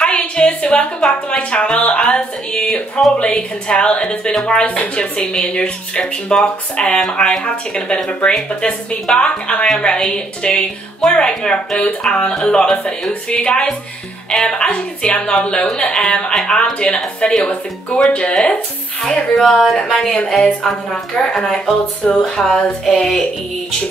Hi YouTube, so welcome back to my channel. As you probably can tell, it has been a while since you've seen me in your subscription box. Um, I have taken a bit of a break, but this is me back and I am ready to do more regular uploads and a lot of videos for you guys. Um, as you can see, I'm not alone. Um, I am doing a video with the gorgeous... Hi everyone, my name is Aine Knocker and I also have a YouTube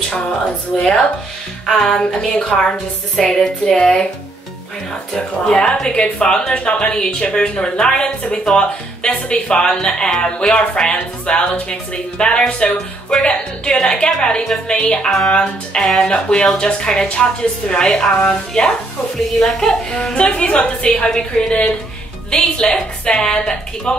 channel as well. Um, and me and Karyn just decided today why not do a collab? Yeah, it'd be good fun. There's not many YouTubers in Northern Ireland, so we thought this would be fun. Um, we are friends as well, which makes it even better. So we're getting doing a get ready with me, and um, we'll just kind of chat you throughout. And yeah, hopefully you like it. Mm -hmm. So if you want to see how we created these looks, then keep on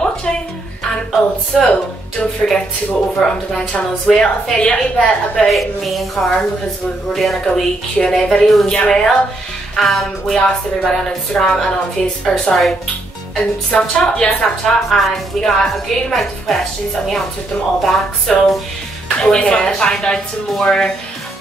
watching. And also, don't forget to go over onto my channel as well. I think yeah. a bit about me and Karyn because we are doing like a wee Q&A video as yeah. well. Um, we asked everybody on Instagram and on Face, or sorry, and Snapchat, yeah. Snapchat, and we got a good amount of questions and we answered them all back. So if you want to find out some more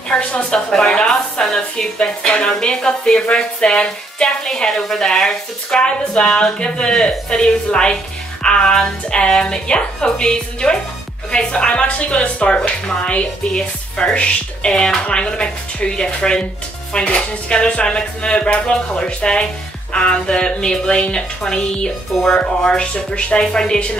personal stuff about us and a few bits about our makeup favourites, then definitely head over there. Subscribe as well, give the videos a like, and um, yeah, hopefully you enjoy. Okay, so I'm actually going to start with my base first, um, and I'm going to mix two different foundations together. So I'm mixing the Revlon Color Stay and the Maybelline 24 Hour Super Stay foundation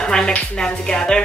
and I'm mixing them together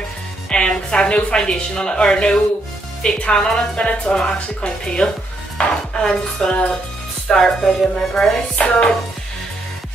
um, because I have no foundation on it or no fake tan on it at the minute so I'm actually quite pale. I'm just gonna start by doing my brows. So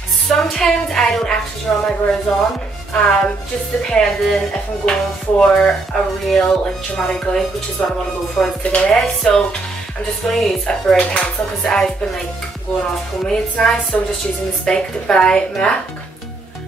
sometimes I don't actually draw my brows on um, just depending if I'm going for a real like dramatic look which is what I want to go for today. So I'm just going to use a brow pencil because I've been like going off pomades now so I'm just using this Baked by MAC.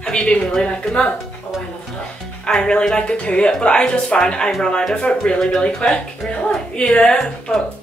Have you been really liking that? Oh I love that. I really like it too but I just find I run out of it really really quick. Really? Yeah but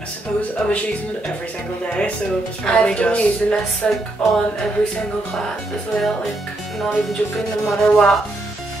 I suppose I was using it every single day so it was probably I've been just... using this like on every single class as well like not even joking no matter what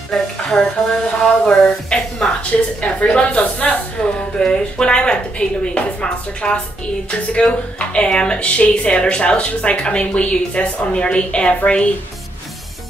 like hair colour they have or matches everyone doesn't it? So good. When I went to P. Louise's masterclass ages ago um she said herself she was like I mean we use this on nearly every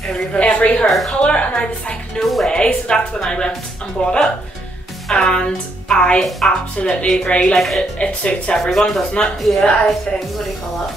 every, every hair colour and I was like no way. So that's when I went and bought it. And I absolutely agree like it, it suits everyone doesn't it? Yeah I think what do you call it?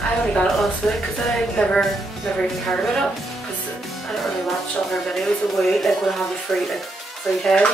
I only got it last week because I never never even heard about it because I don't really watch all her videos. A week, like I have a free like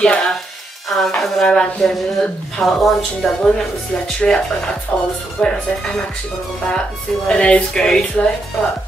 Yeah. um, and when I went down to the palette launch in Dublin, it was literally like that's all I spoke about. I was like, I'm actually gonna go back and see what it is good. It's like, but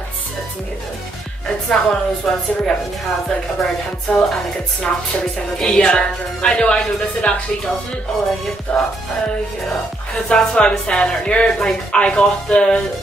it's it's amazing. It's not one of those ones you ever get when you have like a brown pencil and it snaps every single time yeah. I know, I noticed it actually doesn't. Oh, I hate that. I hate it. Because that's what I was saying earlier. Like, I got the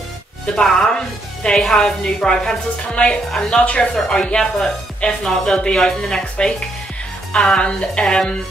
the balm they have new brow pencils coming out. I'm not sure if they're out yet, but if not, they'll be out in the next week. And um,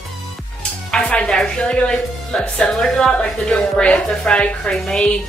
I find theirs really, really like, similar to that. Like they don't really? break, they're very creamy.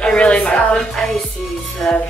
I, really was, like um, them. I used to use the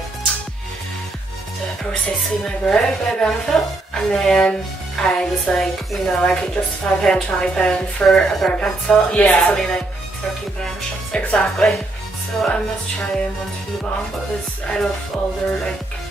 the Precisely My Brow by Benefit, and then I was like, you know, I could justify paying twenty pound for a brow pencil. And yeah. This is only like thirty pound or something. Exactly. So I must try and want to move on because I love all their like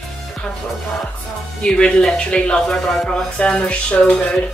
products. You would literally love their brow products and they're so good.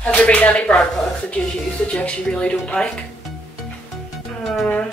Have there been any brow products that you've used that you actually really don't like? Mm,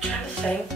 trying to think.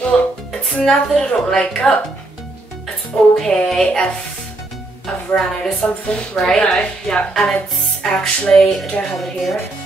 Well, it's not that I don't like it. It's okay if I've ran out of something, right? Okay, yeah. And it's actually, do I have it here?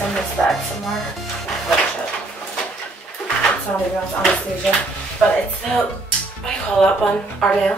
In this back somewhere. It's not even on Anastasia. But it's the, what do you call that one? Ardell.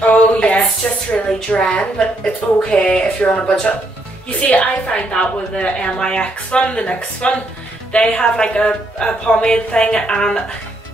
Oh yes. It's just really drying, but it's okay if you're on a budget. You see, I find that with the NYX one, the next one, they have like a, a pomade thing and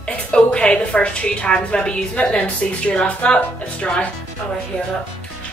it's okay the first two times maybe using it and then see straight after that, it's dry. Oh, I hear that.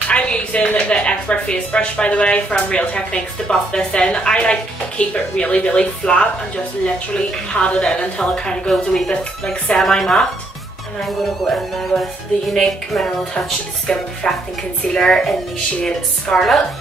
I'm using the Expert Face Brush, by the way, from Real Techniques to buff this in. I like keep it really, really flat and just literally pat it in until it kind of goes a wee bit like semi-matte. And I'm going to go in now with the Younique Mineral Touch Skin Perfecting Concealer in the shade Scarlet.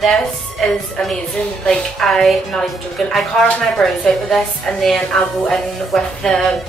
this is amazing. Like, I'm not even joking. I carve my brows out with this and then I'll go in with the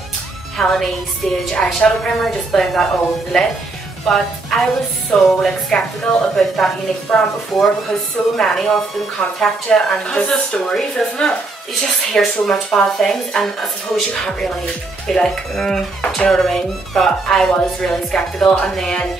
Helen Stage eyeshadow primer, just blend that all over the lid. But I was so like skeptical about that Younique brand before because so many of them contact you and Because just, of stories, isn't it? you just hear so much bad things and I suppose you can't really be like, mm, do you know what I mean? But I was really skeptical and then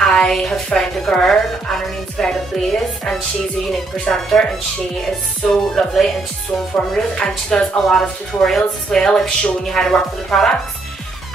I have found a girl and her name's Violet Blaze and she's a Younique presenter and she is so lovely and she's so informative and she does a lot of tutorials as well like showing you how to work with the products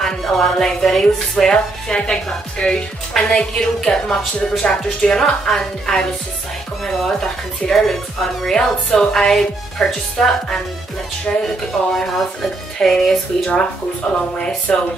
and a lot of live videos as well. See, I think that's good. and like you don't get much of the presenters doing it and I was just like oh my god that concealer looks unreal. So I purchased it and literally look at all I have like the tiniest wee drop goes a long way. So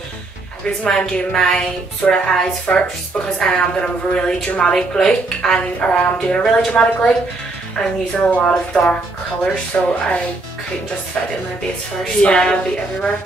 the reason why I'm doing my sort of eyes first because I am going to have a really dramatic look and or I am doing a really dramatic look. I'm using a lot of dark colours so I couldn't just justify doing my base first so Yeah. it'll be everywhere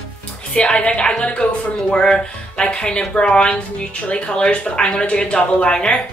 See, I think I'm gonna go for more like kind of bronze neutrally colours, but I'm gonna do a double liner.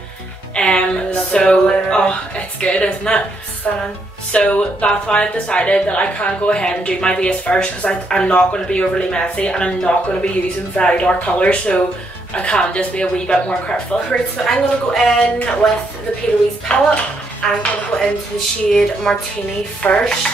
Um, so oh, it's good, isn't it? stunning So that's why I've decided that I can't go ahead and do my base first because I'm not going to be overly messy and I'm not going to be using very dark colours, so I can just be a wee bit more careful. Right, so I'm gonna go in with the P. Louise palette. I'm gonna go into the shade Martini first.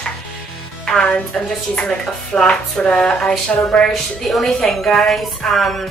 And I'm just using like a flat sort of eyeshadow brush. The only thing guys, um,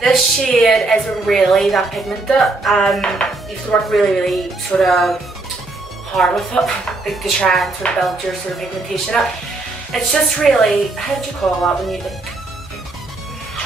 this shade isn't really that pigmented. Um, you have to work really, really sort of hard with it like, to try and sort of build your sort of pigmentation up. It's just really, how do you call that when you like,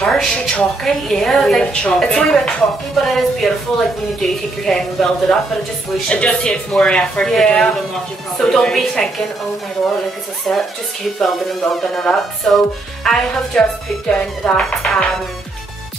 harsh or chalky? Yeah, wee like, chalky. it's a wee bit chalky, but it is beautiful. Like when you do take your time and build it up, but it just wishes. It just takes more effort Yeah. to do than what you probably So don't do. be thinking, oh my god, like it's a set. Just keep building and building it up. So I have just put down that um,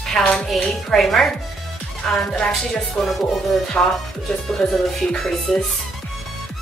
Helen A primer, and I'm actually just going to go over the top just because of a few creases.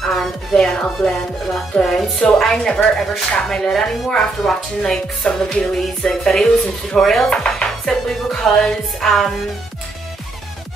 And then I'll blend that down. So I never ever snap my lid anymore after watching like some of the P. Like videos and tutorials, simply because um,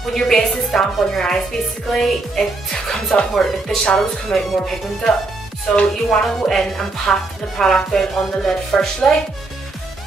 when your base is damp on your eyes basically it comes out more the shadows come out more pigmented so you want to go in and pat the product down on the lid firstly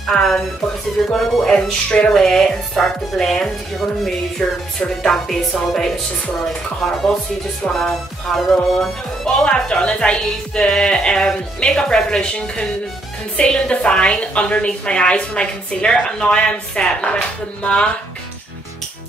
um, because if you're going to go in straight away and start the blend you're going to move your sort of damp base all about it's just like horrible. So you just want to pat it all on. All I've done is I used the um, Makeup Revolution con Conceal and Define underneath my eyes for my concealer and now I'm setting with the MAC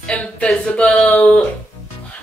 Invisible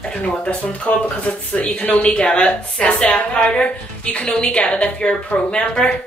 I don't know what this one's called because it's you can only get it Set the set powder? you can only get it if you're a pro member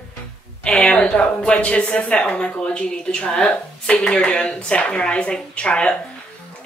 um, which is the amazing. oh my god you need to try it see when you're doing setting your eyes like try it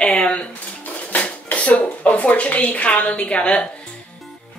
um so unfortunately you can only get it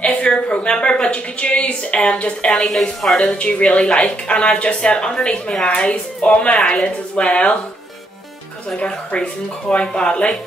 if you're a pro member, but you could use um, just any loose powder that you really like. And I've just set underneath my eyes, on my eyelids as well, because I get creasing quite badly.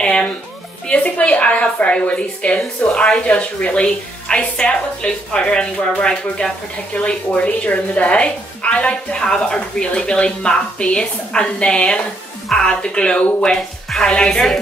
Um, basically, I have very oily skin, so I just really, I set with loose powder anywhere where I would get particularly oily during the day. I like to have a really, really matte base and then add the glow with highlighter.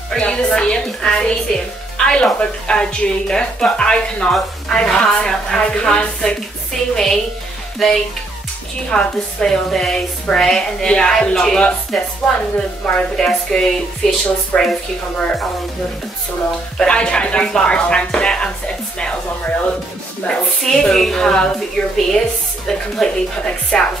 Are you the same? I'm the same I love a, a dewy look, but I cannot. I can't, I can't, like, see me, like, do you have the Slay All Day spray? And then Yeah, I I used this one, the Mario Badescu facial spray with cucumber. I Oh, it's so long. But I tried that the first bottle. time today and it smells unreal. It But see if so you good. have your base like completely put like set with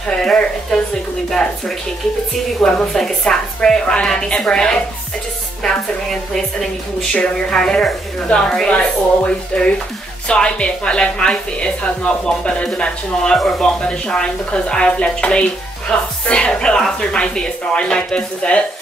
powder, it does look a wee bit sort of cakey. But see if you go in with like a satin spray or And any it spray, melts. it just melts everything in place, and then you can go straight on your highlighter or put it on That's your what I always do. So I make my like my face has not one bit of dimension on it or one bit of shine because I have literally plastered, plastered my face down like this is it.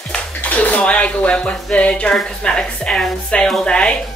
So now I go in with the Gerard Cosmetics um, Slay All Day.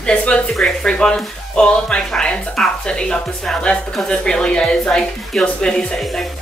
This one's the grapefruit one. All of my clients absolutely love the smell of this because it really is like you'll when you say like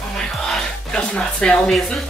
Oh my god, doesn't that smell amazing?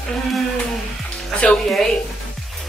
So Okay.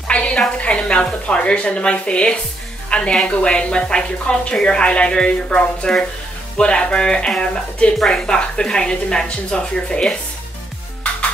I do that to kind of melt the powders into my face and then go in with like your contour, your highlighter, your bronzer, whatever, um, to bring back the kind of dimensions of your face.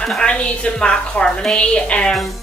And I'm using MAC Harmony um,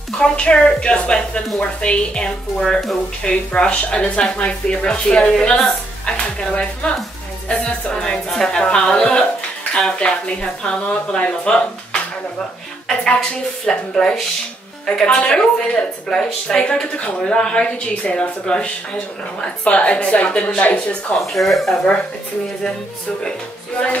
contour just with the Morphe M402 brush. And It is like my favourite shade at the minute. I can't get away from it. Isn't it so nice? I have pan on it. I've definitely had pan on it, but I love it. I love it. It's actually a flipping blush. Like it's I know. crazy it's a blush. Like, Like look at the colour of that. How could you say that's a blush? I don't know. It's But it's like the a contour shade. nicest contour ever. It's amazing, so good. So you want to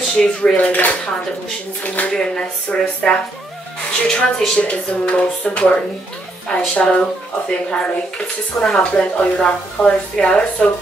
choose really like hand emotions when you're doing this sort of step. Your transition is the most important eyeshadow of the entire look. It's just going to help blend all your darker colours together. So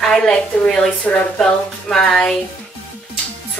I like to really sort of build my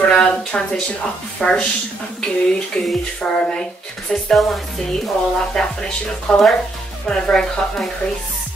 sort of transition up first. A good, good fair amount. Because I still want to see all that definition of colour whenever I cut my crease.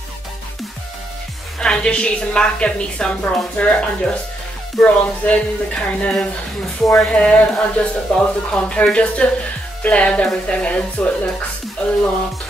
And I'm just using MAC Give Me Sun bronzer and just bronzing the kind of my forehead and just above the contour just to blend everything in so it looks a lot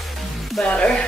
better.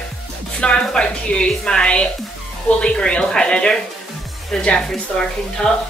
So now I'm about to use my Holy Grail highlighter, the Jeffree Star King Tut.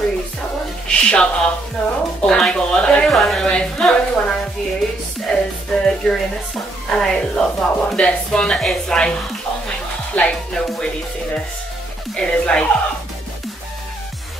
Used that one. Shut up. No. Oh my god, The I only can't one- get away from The only one I've used is the Uranus one, and I love that one. This one is like, oh my god, like no way do you see this. It is like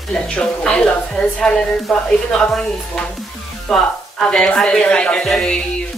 literal gold. I love his highlighter, but even though I've only used one, but I, This I really like love a it.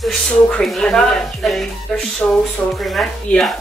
They're so creamy. That, like, they're so so creamy. Yeah,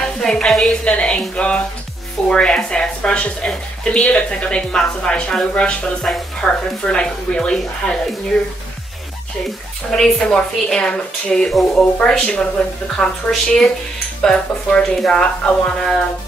I think. I'm using an Inglot 4SS brush. It, to me, it looks like a big, massive eyeshadow brush, but it's like perfect for like really highlighting your cheek. I'm gonna use the Morphe M200 brush. I'm gonna go into the contour shade, but before I do that, I wanna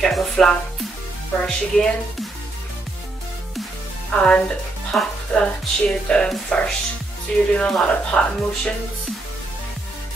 get my flat brush again and pat that shade down first. So you're doing a lot of patting motions.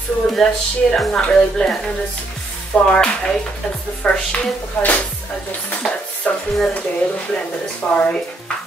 So with this shade, I'm not really blending it as far out as the first shade because I just it's something that I do. I don't blend it as far out.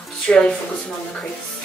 Just really focusing on the crease.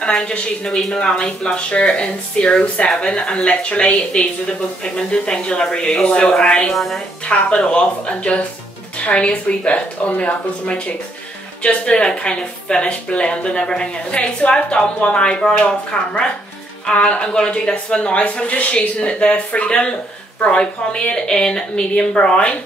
And I'm just using a wee Milani blusher in 07 and literally these are the most pigmented things you'll ever use. Oh, I so love I tap it off and just the tiniest wee bit on the apples of my cheeks. Just to like kind of finish blending everything in. Okay, so I've done one eyebrow off camera and I'm going to do this one now. So I'm just using the Freedom Brow Pomade in medium brown.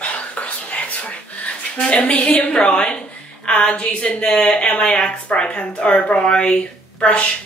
Oh, Cross my legs, sorry. In medium brown and using the NYX brow pen or brow brush.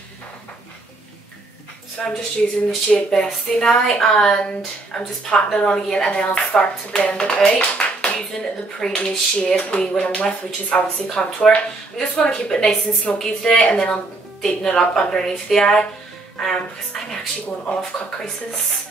So I'm just using the shade Bestie now and I'm just patting it on again and then I'll start to blend it out using the previous shade we went in with which is obviously contour. I'm just going to keep it nice and smoky today and then I'll deepen it up underneath the eye um, because I'm actually going off cut creases.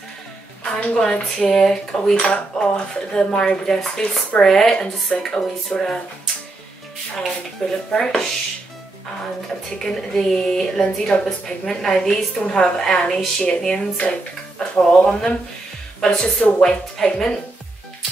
I'm going to take a wee bit off the Mario Badescu spray and just like a wee sort of um, bullet brush and I'm taking the Lindsay Douglas pigment. Now these don't have any shade names like at all on them, but it's just a white pigment.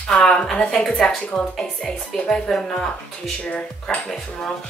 Um, and I think it's actually called Ice Ice Baby, but I'm not too sure. Correct me if I'm wrong.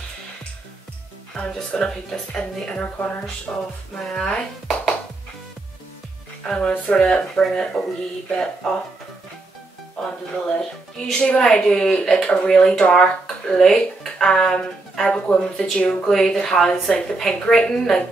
I'm just gonna put this in the inner corners of my eye. I'm gonna sort of bring it a wee bit up onto the lid. Usually when I do like a really dark look, um, I would go in with the Geo Glue that has like the pink written, like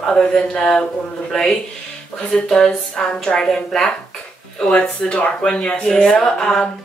other than the one with the blue, because it does um, dry down black. Oh, it's the dark one, yes. Yeah, um,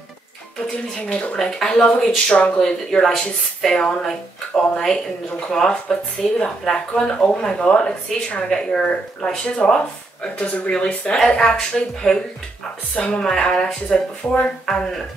but the only thing I don't like, I love a good strong glue that your lashes stay on like all night and don't come off, but see with that black one, oh my god, like see trying to get your lashes off. It doesn't really stick. It actually pulled some of my eyelashes out before and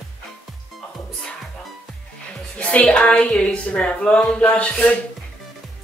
oh it was terrible. It was You see, I use the Revlon lash glue.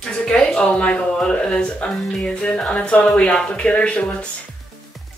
Is it good? Oh my god, it is amazing. And it's on a wee applicator, so it's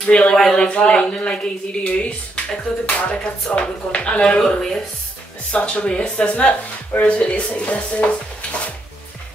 really, Oh, really clean and like easy to use. Like look at that, like that's all we're going I to know. go to waste. It's such a waste, isn't it? Whereas what do you see, this is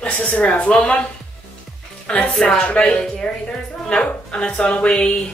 this is a Revlon one. And That's it's not really dear either, isn't it? no, and it's on a wee.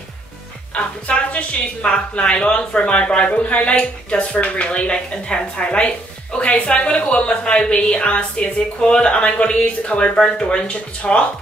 So I'm just using MAC nylon for my brow bone highlight, just for a really like intense highlight. Okay, so I'm going to go in with my wee Anastasia quad and I'm going to use the colour burnt orange at the top.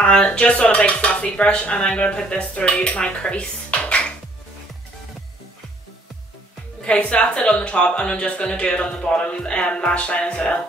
And just on a big fluffy brush and I'm going to put this through my crease. Okay, so that's it on the top and I'm just gonna do it on the bottom um, lash line as well.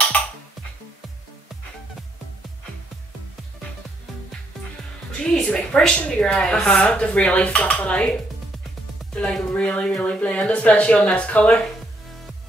Jeez, you make brush into your eyes. Uh-huh, to really fluff it out. To like really, really blend, especially on this colour.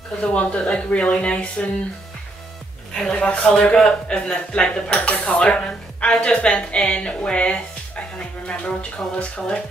Because I want it like really nice and... I like that colour but Isn't it like the perfect colour? I just went in with, I can't even remember what you call this colour.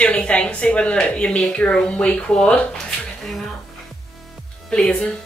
The only thing, see when you make your own wee quad, I forget the name of blazing.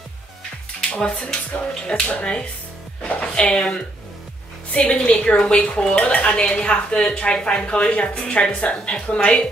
Oh, what's the next colour too? Isn't it nice? Um, see when you make your own wee quad and then you have to try to find the colours, you have to try to sit and pick them out.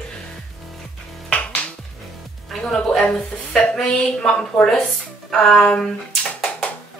I'm gonna go in with the Fit Me Matte and Poreless um,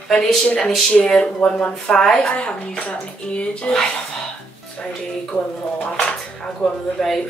foundation in the shade 115. I haven't used that in ages. I love it. So I do go in with all that. I'll go in with about,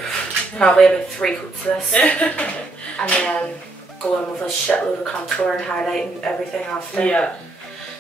probably about three coats of this. and then go in with a shitload of contour and highlight and everything after. yeah.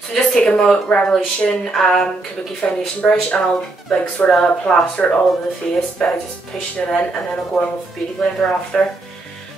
So I'm just taking my Revolution um, Kabuki foundation brush and I'll like sort of plaster it all over the face by just pushing it in and then I'll go in with the beauty blender after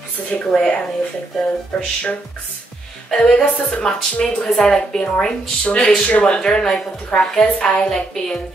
just to take away any of like the brush strokes. By the way, this doesn't match me because I like being orange. So in case you're wondering like what the crack is, I like being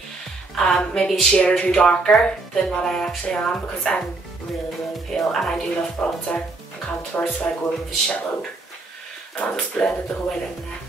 um, maybe a shade or two darker than what I actually am because I'm really, really pale and I do love bronzer and contour so I go in with a shitload. And I'll just blend it the whole way down there.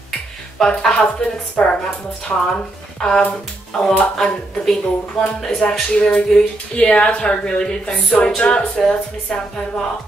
But I have been experimenting with tan um, a lot and the Be Bold one is actually really good. Yeah, I've heard really good things So about that. as well, it's only seven pound a bottle.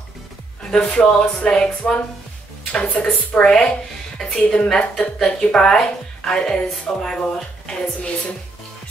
The Flawless Legs one, and it's like a spray. And see the mitt that, that you buy, and it is, oh my god, it is amazing.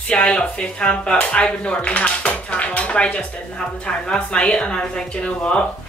See, I love fake tan, but I would normally have fake tan on, but I just didn't have the time last night, and I was like, "Do you know what?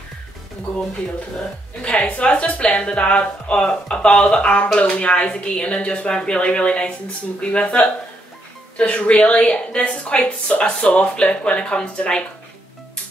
I'm going pale today. Okay, so I just blended that uh, above and below my eyes again, and just went really, really nice and smoky with it. Just really, this is quite a soft look when it comes to like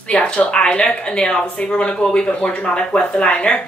the actual eye look, and then obviously we're gonna go a wee bit more dramatic with the liner.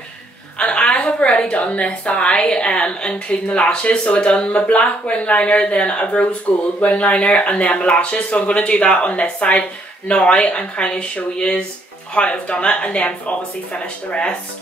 And I have already done this eye, um, including the lashes. So I've done my black wing liner, then a rose gold wing liner, and then my lashes. So I'm going to do that on this side now and kind of show you how I've done it, and then obviously finish the rest.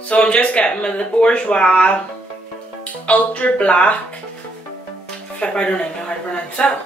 So I'm just getting my the Bourjois Ultra Black. Flip, I don't even know how to pronounce it.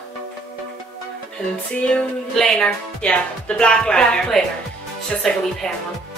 Pencil. Liner, Yeah, the black liner black liner. It's just like a wee pen one.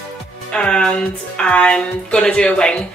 And I'm gonna do a wing.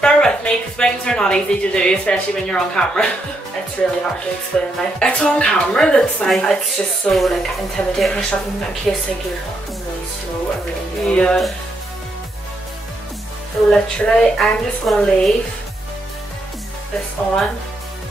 Bear with me because wings are not easy to do, especially when you're on camera. It's really hard to explain like. it's on camera that's like, It's just so like intimidating or something in case like you're talking really slow or really low. yeah. So literally, I'm just gonna leave this on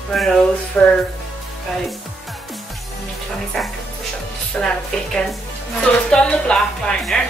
my nose for about mm, 20 seconds or something, just to let it bake in. So it's done the black liner.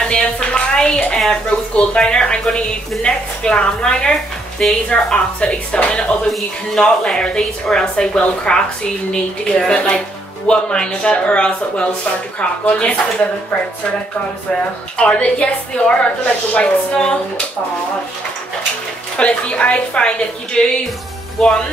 And then for my uh, rose gold liner, I'm going to use the NYX Glam liner. These are absolutely stunning, although you cannot layer these or else they will crack, so you need to keep it like one line of it or else it will start to crack on you. Just the vivid browns are like gone as well. Are they? Yes, they are. Aren't they like the whites and all? So bad. But if you, I find if you do one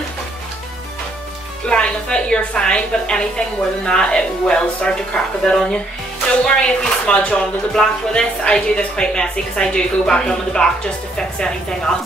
line of it, you're fine. But anything more than that, it will start to crack a bit on you. Don't worry if you smudge onto the black with this. I do this quite messy because I do go back on with the black just to fix anything up.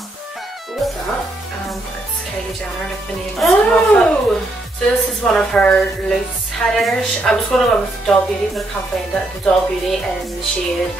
What's that? Um, it's Kylie Jenner, like the names come off it. Oh! So this is one of her loose highlighters. I was going to go with the Doll Beauty, but I can't find it. The Doll Beauty in the shade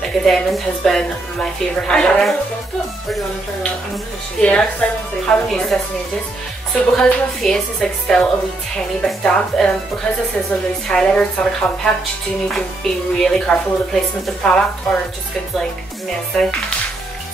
like a diamond has been my favourite I highlighter. Or do you want to try that? I'm gonna show. Yeah, because I haven't seen it haven't used this in ages. So because my face is like still a wee tiny bit damp, and because this is a loose highlighter, it's not a compact, you do need to be really careful with the placement of product or it just gets like messy.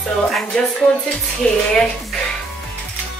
So I'm just going to take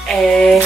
a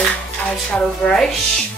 eyeshadow brush.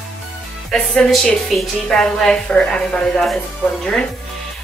This is in the shade Fiji by the way for anybody that is wondering.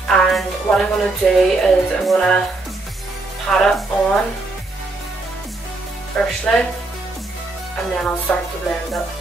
And what I'm going to do is I'm going to pat it on firstly and then I'll start to blend up. In.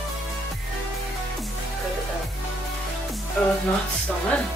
Oh, it's not stunning.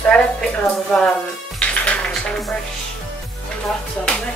So I picking up um, eyeshadow brush. Oh, that's lovely.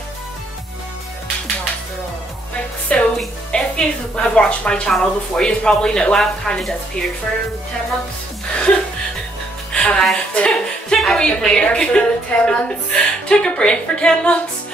Master all. Like, so if you have watched my channel before, you probably know I've kind of disappeared for 10 months. And I've been, Took a I've wee break. for 10 months. Took a break for 10 months.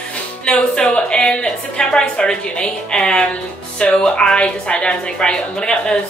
No, so in September I started uni, um, so I decided I was like, right, I'm gonna get this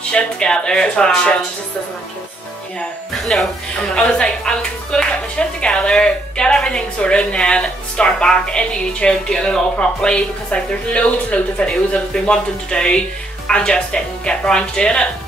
shit together. Shit, she just doesn't like kids. yeah. No. I was like, I'm gonna get my shit together, get everything sorted, and then start back into YouTube doing it all properly because like there's loads and loads of videos that I've been wanting to do and just didn't get around to doing it.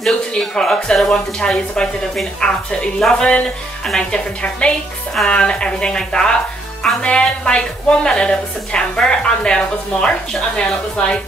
Loads of new products that I want to tell you about that I've been absolutely loving and like different techniques and everything like that. And then like one minute it was September and then it was March and then it was like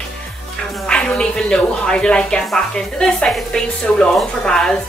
I don't even know how to like get back into this. Like it's been so long for Miles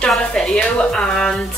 done a video and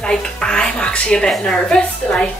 like I'm actually a bit nervous to like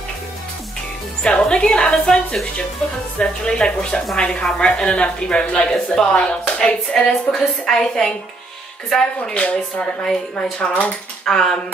film again. And it sounds so stupid because it's literally like we're sitting behind a camera in an empty room like it's But it's, it is because I think, because I've only really started my, my channel, um,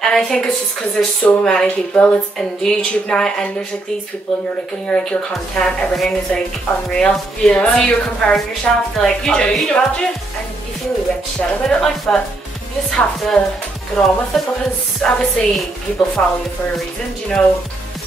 and I think it's just because there's so many people. That's into YouTube now, and there's like these people, and you're looking, you're like your content, everything is like unreal. Yeah. So you're comparing yourself to like you do you people, you and you feel a bit shit about it, like, but you just have to get on with it because obviously people follow you for a reason, do you know,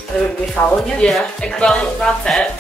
they wouldn't be following you. yeah. Like, well that's it.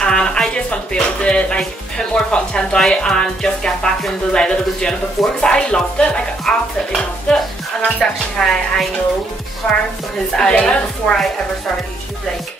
And I just want to be able to like put more content out and just get back into the way that I was doing it before because I loved it. Like I absolutely loved it And that's actually how I know Karyn because I Yeah. before I ever started YouTube, like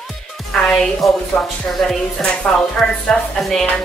I always watched her videos and I followed her and stuff and then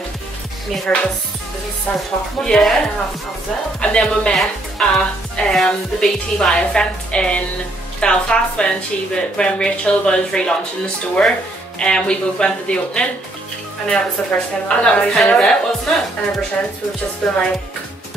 me and her just we just started talking day Yeah. and that, that was it. And then we met at um, the BTY event in Belfast when she when Rachel was relaunching the store and we both went to the opening And that was the first time and that was kind of it wasn't it? And ever since we've just been like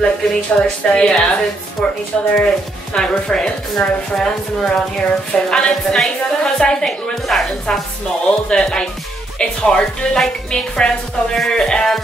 liking each other's styles Yeah. and supporting each other and Now we're friends now we're friends and we're on here filming and it's nice together. because I think Northern Ireland's that small that like it's hard to like make friends with other um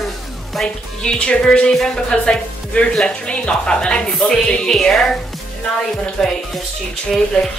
like YouTubers even because like we're literally not that many And people do see YouTube. here, not even about just YouTube, like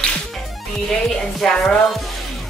beauty in general.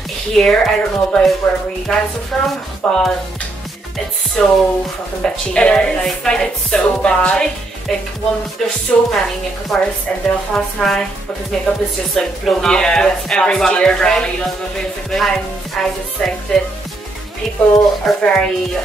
Here, I don't know about wherever you guys are from, but it's so fucking bitchy It here. is, like, it's so bad. Like one, there's so many makeup artists in Belfast now because makeup is just like blown up. Yeah, with everyone year, right? does basically. And I just think that people are very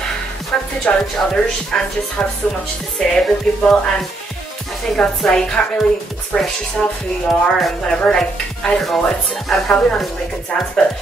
quick to judge others and just have so much to say about people and I think that's why you can't really express yourself who you are and whatever like I don't know it's I'm probably not even making sense but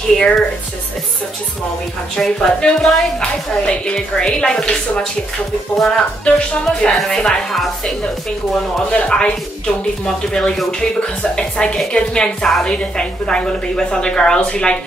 here it's just it's such a small wee country but No, but I, I completely agree. Like, there's so much hateful people in it there's some events Do you know I mean? that I have seen that's been going on that I don't even want to really go to because it's like it gives me anxiety to think that I'm going to be with other girls who like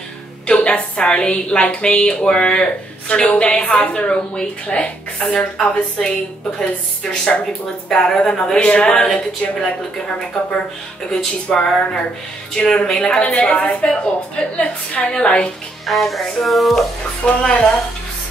don't necessarily like me or For you no they reason. have their own wee cliques. and they're obviously because there's certain people that's better than others. Yeah. going to look at you and be like, look at her makeup or look at what she's wearing or do you know what I mean? Like and it is, it's a bit off-putting. It's kind of like I agree. So for my lips,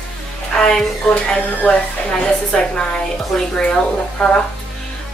I'm going in with now this is like my holy grail lip product.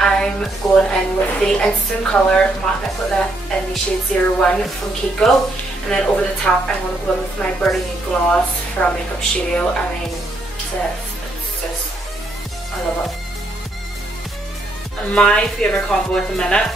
I'm going in with the Instant Color Matte Liquid Lip in the shade 01 from Kiko. And then top, I'm going to go in with my Nude Gloss from Makeup Studio. I mean, it's just, it's just, I love it. my favourite combo at the minute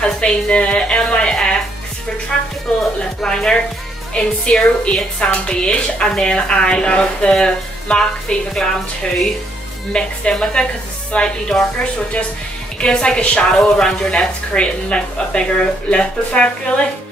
has been the NYX retractable lip liner in 08 Sand Beige and then I love the MAC Viva Glam 2 mixed in with it because it's slightly darker so it just it gives like a shadow around your lips creating like a bigger lip effect really.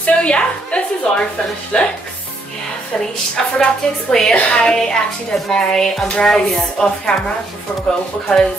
So yeah, this is our finished looks. Yeah, finished. I forgot to explain. I actually did my under eyes Oh, yeah. off camera before we go because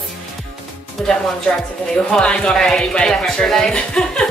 we didn't want to drag the video on. I got like, ready way quicker than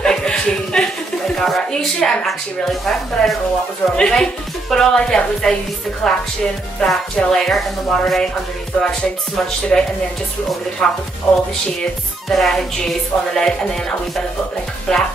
like actually like got right. Usually I'm actually really quick, but I don't know what was wrong with me. But all I did was I used the collection black gel liner and the waterline underneath the lash line, smudged it out and then just went over the top of all the shades that I had used on the lid and then a wee bit of like black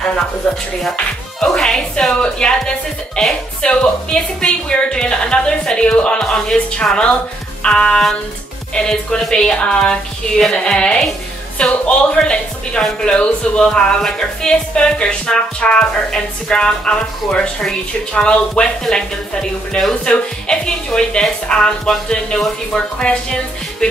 and that was literally it. Okay, so yeah, this is it. So basically we're doing another video on Aine's channel and it is going to be a Q&A. So all her links will be down below. So we'll have like her Facebook, her Snapchat, her Instagram and of course her YouTube channel with the link in the video below. So if you enjoyed this and want to know a few more questions, be a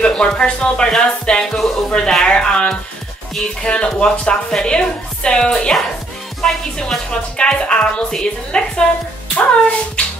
bit more personal about us, then go over there and you can watch that video. So yeah, thank you so much for watching guys and we'll see you in the next one. Bye!